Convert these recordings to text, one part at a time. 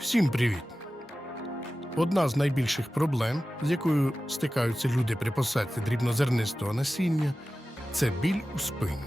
Всім привіт! Одна з найбільших проблем, з якою стикаються люди при посадці дрібнозернистого насіння, це біль у спині.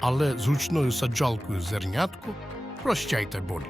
Але з гучною саджалкою зернятку прощайте болі.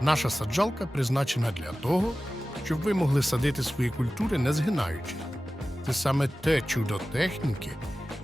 Наша саджалка призначена для того, щоб ви могли садити свої культури не згинаючись. Це саме те чудо техніки,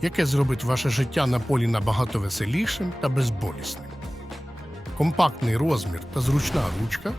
яке зробить ваше життя на полі набагато веселішим та безболісним. Компактний розмір та зручна ручка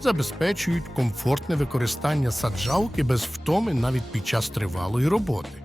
забезпечують комфортне використання саджалки без втоми навіть під час тривалої роботи.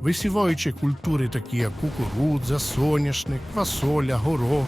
Висіваючи культури, такі як кукурудза, соняшник, фасоля, горох,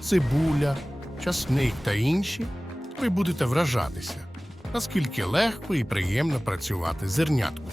цибуля, часник та інші, ви будете вражатися, наскільки легко і приємно працювати зернятком.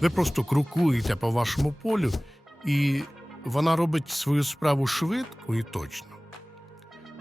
Ви просто крокуєте по вашому полю, і вона робить свою справу швидко і точно.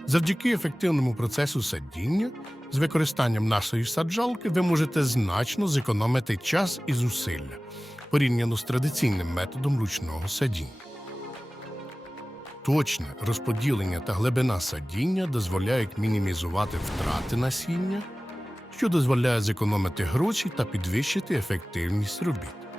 Завдяки ефективному процесу садіння з використанням нашої саджалки ви можете значно зекономити час і зусилля порівняно з традиційним методом ручного садіння. Точне розподілення та глибина садіння дозволяють мінімізувати втрати насіння, що дозволяє зекономити гроші та підвищити ефективність робіт.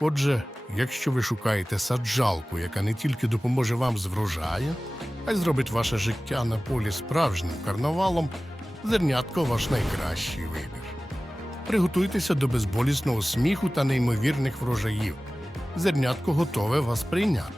Отже, якщо ви шукаєте саджалку, яка не тільки допоможе вам з врожаєм, а й зробить ваше життя на полі справжнім карнавалом, зернятко ваш найкращий вибір. Приготуйтеся до безболісного сміху та неймовірних врожаїв. Зернятко готове вас прийняти.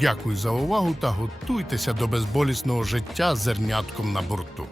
Дякую за увагу та готуйтеся до безболісного життя зернятком на борту.